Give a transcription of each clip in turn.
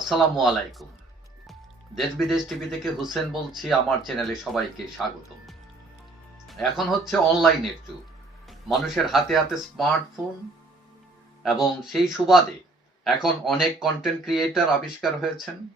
আসসালামু আলাইকুম। দেশ বিদেশ টিভি থেকে হুসেন বলছি, আমার চ্যানেলে সবাইকে স্বাগত এখন হচ্ছে অনলাইনের যুগ। মানুষের হাতে হাতে স্মার্টফোন এবং সেই সুবাদে এখন অনেক কন্টেন্ট ক্রিয়েটর আবিষ্কার হয়েছেন।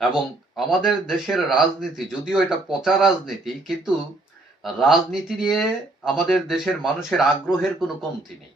এবং আমাদের দেশের রাজনীতি, যদিও এটা পচা রাজনীতি, কিন্তু রাজনীতি নিয়ে আমাদের দেশের মানুষের আগ্রহের কোনো কমতি নেই।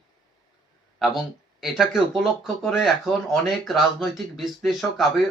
এবং এটাকে উপলক্ষ করে এখন অনেক রাজনৈতিক বিশ্লেষক আবির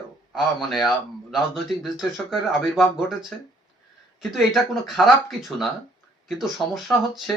মানে রাজনৈতিক বিশ্লেষকের আবির্ভাব ঘটেছে। কিন্তু এটা কোনো খারাপ কিছু না। কিন্তু সমস্যা হচ্ছে,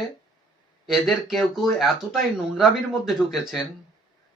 এদের কেউ কেউ এতটাই নোংরামির মধ্যে ঢুকেছেন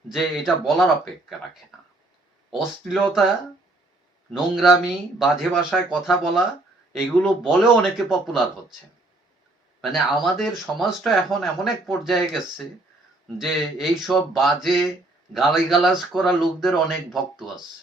যে এটা বলার অপেক্ষা রাখে না। অশ্লীলতা, নোংরামি, বাজে ভাষায় কথা বলা, এগুলো বলেও অনেকে পপুলার হচ্ছে মানে আমাদের সমাজটা এখন এমন এক পর্যায়ে গেছে যে এইসব বাজে গালিগালাজ করা লোকদের অনেক ভক্ত আছে।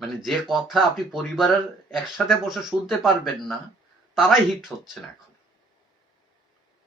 মানে যে কথা আপনি পরিবারের একসাথে বসে শুনতে পারবেন না, তারাই হিট হচ্ছেন এখন।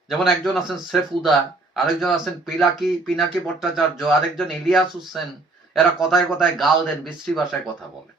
যেমন একজন আছেন সেফুদা আরেকজন আছেন পিলাকি, পিনাকি ভট্টাচার্য, আরেকজন ইলিয়াস হোসেন, এরা কথায় কথায় গাল দেন বিশ্রী ভাষায় কথা বলে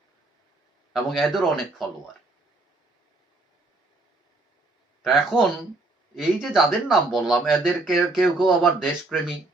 এবং এদেরও অনেক ফলোয়ার তা এখন এই যে যাদের নাম বললাম, এদের কেউ কেউ আবার দেশপ্রেমী,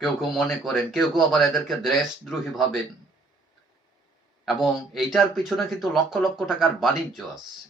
কেউ কেউ মনে করেন, কেউ কেউ আবার এদেরকে দেশদ্রোহী ভাবেন। এবং এইটার পিছনে কিন্তু লক্ষ লক্ষ টাকার বাণিজ্য আছে।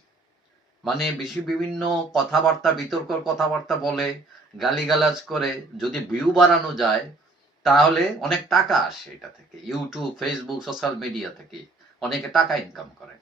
মানে বেশি বিভিন্ন কথাবার্তা, বিতর্কর কথাবার্তা বলে, গালিগালাজ করে, যদি ভিউ বাড়ানো যায়, তাহলে অনেক টাকা আসে এটা থেকে। ইউটিউব ফেসবুক সোশ্যাল মিডিয়া থেকে অনেকে টাকা ইনকাম করে।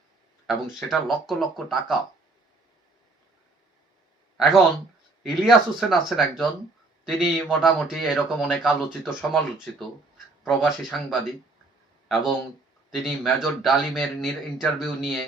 এবং সেটা লক্ষ লক্ষ টাকা। এখন ইলিয়াস হোসেন আছেন একজন তিনি মোটামুটি এরকম অনেক আলোচিত সমালোচিত প্রবাসী সাংবাদিক এবং তিনি মেজর ডালিমের ইন্টারভিউ নিয়ে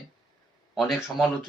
অনেক সমালোচ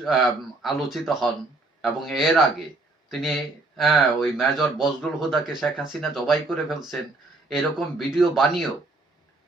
আলোচিত হন এবং এর আগে তিনি হ্যাঁ, ওই মেজর বজরুল হুদাকে শেখ হাসিনা জবাই করে ফেলছেন এরকম ভিডিও বানিয়েও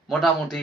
মোটামুটি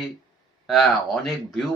আহ, অনেক ভিউ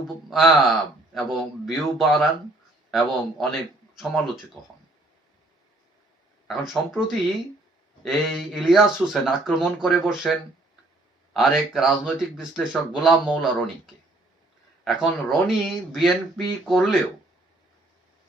এবং ভিউ বাড়ান এবং অনেক সমালোচিত হন। এখন সম্প্রতি এই ইলিয়াস হোসেন আক্রমণ করে বসেন আরেক রাজনৈতিক বিশ্লেষক গোলাম মৌলা রনিকে। এখন রনি বিএনপি করলেও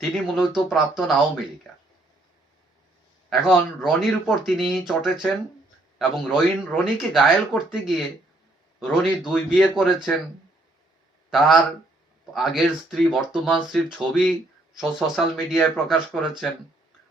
তিনি মূলত প্রাক্তন আওয়ামী লীগার। এখন রনির উপর তিনি চটেছেন এবং রহিন রনিকে গায়েল করতে গিয়ে রনি দুই বিয়ে করেছেন। তার আগের স্ত্রী, বর্তমান স্ত্রীর ছবি সোশ্যাল মিডিয়ায় প্রকাশ করেছেন।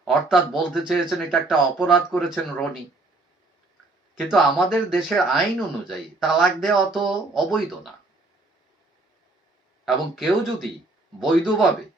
অর্থাৎ বলতে চেয়েছেন এটা একটা অপরাধ করেছেন রনি। কিন্তু আমাদের দেশের আইন অনুযায়ী তালাক দেওয়া তো অবৈধ না। এবং কেউ যদি বৈধভাবে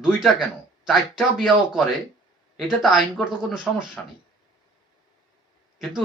দুইটা কেন, চারটা বিয়াও করে এটা এটাতে আইনগত কোনো সমস্যা নেই। কিন্তু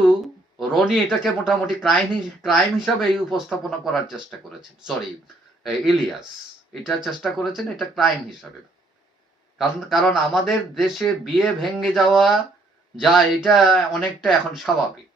রনি এটাকে মোটামুটি ক্রাইম ক্রাইম হিসাবে এই উপস্থাপনা করার চেষ্টা করেছেন। সরি ইলিয়াস, এটা চেষ্টা করেছেন, এটা ক্রাইম হিসাবে। কারণ আমাদের দেশে বিয়ে ভেঙে যাওয়া যা, এটা অনেকটা এখন স্বাভাবিক।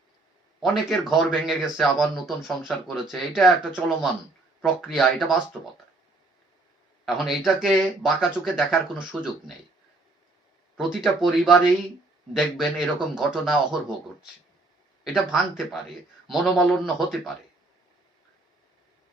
অনেকের ঘর ভেঙে গেছে, আবার নতুন সংসার করেছে। এটা একটা চলমান প্রক্রিয়া, এটা বাস্তবতা। এখন এইটাকে বাঁকা চোখে দেখার কোনো সুযোগ নেই। প্রতিটা পরিবারেই দেখবেন এরকম ঘটনা অহরহ ঘটছে। এটা ভাঙতে পারে, মনোমালন্য হতে পারে।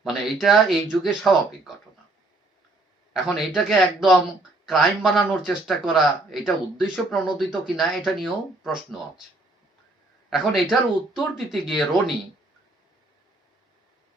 মানে এটা এই যুগে স্বাভাবিক ঘটনা। এখন এইটাকে একদম ক্রাইম বানানোর চেষ্টা করা, এটা উদ্দেশ্য প্রণোদিত কিনা, এটা নিয়েও প্রশ্ন আছে। এখন এটার উত্তর দিতে গিয়ে রনি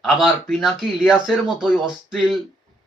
আবার পিনাকি ইলিয়াসের মতোই অশ্লীল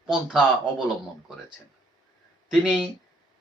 পন্থা অবলম্বন করেছেন। তিনি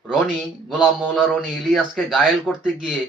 রনি, গোলাম মৌলা রনি ইলিয়াসকে গায়েল করতে গিয়ে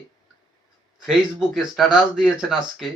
ফেসবুকে স্ট্যাটাস দিয়েছেন আজকে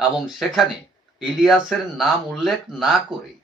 এবং সেখানে ইলিয়াসের নাম উল্লেখ না করে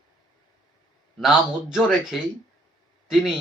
নাম উজ্জ্ব রেখেই তিনি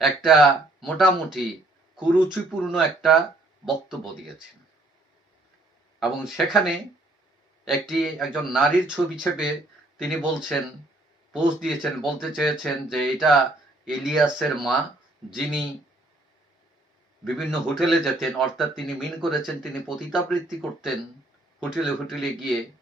একটা মোটামুটি কুরুচিপূর্ণ একটা বক্তব্য দিয়েছেন। এবং সেখানে একটি একজন নারীর ছবি ছেপে তিনি বলছেন, পোস্ট দিয়েছেন, বলতে চেয়েছেন যে এটা এলিয়াসের মা যিনি বিভিন্ন হোটেলে যেতেন, অর্থাৎ তিনি মিন করেছেন, তিনি পতিতাবৃত্তি করতেন হোটেলে হোটেলে গিয়ে।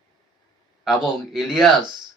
এবং এলিয়াস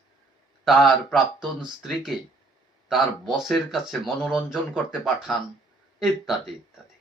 তার প্রাক্তন স্ত্রীকে তার বসের কাছে মনোরঞ্জন করতে পাঠান, ইত্যাদি ইত্যাদি।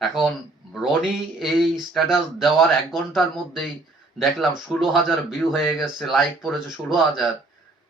এখন রনি এই স্ট্যাটাস দেওয়ার এক ঘণ্টার মধ্যেই দেখলাম ষোলো হাজার ভিউ হয়ে গেছে লাইক পড়েছে ষোলো হাজার।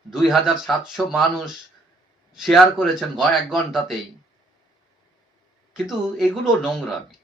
দুই হাজার সাতশো মানুষ শেয়ার করেছেন এক ঘন্টাতেই। কিন্তু এগুলো নোংরামি।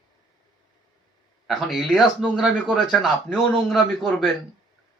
এখন ইলিয়াস নোংরামি করেছেন, আপনিও নোংরামি করবেন।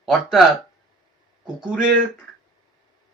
অর্থাৎ কুকুরের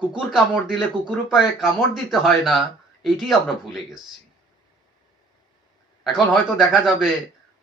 কুকুর কামড় দিলে কুকুরের পায়ে কামড় দিতে হয় না, এইটি আমরা ভুলে গেছি। এখন হয়তো দেখা যাবে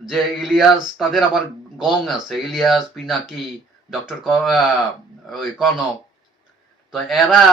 যে ইলিয়াস, তাদের আবার গং আছে, ইলিয়াস, পিনাকি, ডক্টর কনক। তো এরা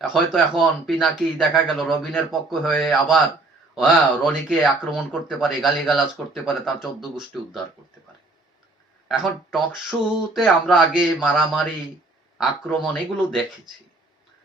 হয়তো এখন পিনাকি দেখা গেল, রবিনের পক্ষ হয়ে আবার হ্যাঁ রনিকে আক্রমণ করতে পারে, গালিগালাজ করতে পারে, তার চোদ্দ গোষ্ঠী উদ্ধার করতে পারে। এখন টকশুতে আমরা আগে মারামারি, আক্রমণ এগুলো দেখেছি।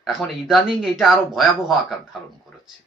এখন ইদানিং এটা আরও ভয়াবহ আকার ধারণ করেছে।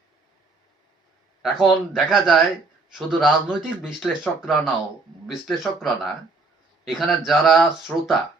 এখন দেখা যায় শুধু রাজনৈতিক বিশ্লেষকরা নাও, বিশ্লেষকরা না, এখানে যারা শ্রোতা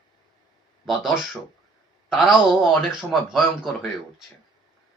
বা দর্শক, তারাও অনেক সময় ভয়ঙ্কর হয়ে উঠছে।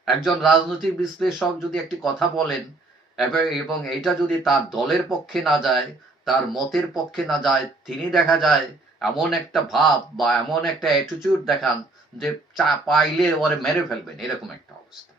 একজন রাজনৈতিক বিশ্লেষক যদি একটি কথা বলেন এবং- এটা যদি তার দলের পক্ষে না যায়, তার মতের পক্ষে না যায়, তিনি দেখা যায় এমন একটা ভাব বা এমন একটা অ্যাটিটিউড দেখান যে চা পাইলে ওরে মেরে ফেলবেন, এরকম একটা অবস্থা।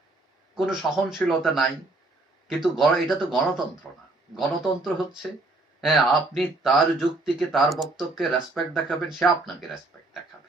কোনো সহনশীলতা নাই। কিন্তু এটা তো গণতন্ত্র না। গণতন্ত্র হচ্ছে হ্যাঁ আপনি তার যুক্তিকে, তার বক্তব্যকে রেসপেক্ট দেখাবেন, সে আপনাকে রেসপেক্ট দেখাবে।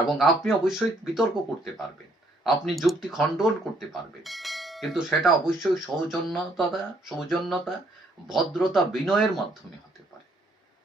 এবং আপনি অবশ্যই বিতর্ক করতে পারবেন। আপনি যুক্তি খণ্ডন করতে পারবেন। কিন্তু সেটা অবশ্যই সৌজন্যতা সৌজন্যতা, ভদ্রতা, বিনয়ের মাধ্যমে পারে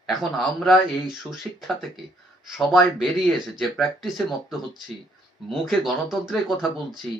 এখন আমরা এই সুশিক্ষা থেকে সবাই বেরিয়ে এসে যে প্র্যাকটিসে মত্ত হচ্ছি, মুখে গণতন্ত্রের কথা বলছি,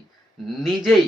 নিজেই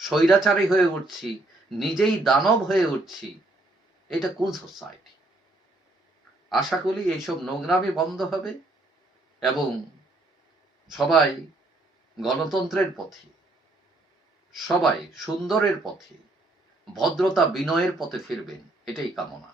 স্বৈরাচারী হয়ে উঠছি, নিজেই দানব হয়ে উঠছি, এটা কোন সোসাইটি আশা করি এইসব নোংরামি বন্ধ হবে এবং সবাই গণতন্ত্রের পথে, সবাই সুন্দরের পথে, ভদ্রতা বিনয়ের পথে ফিরবেন, এটাই কামনা।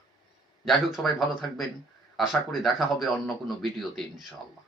যাই হোক সবাই ভালো থাকবেন। আশা করি দেখা হবে অন্য কোনো ভিডিওতে ইনশাআল্লাহ।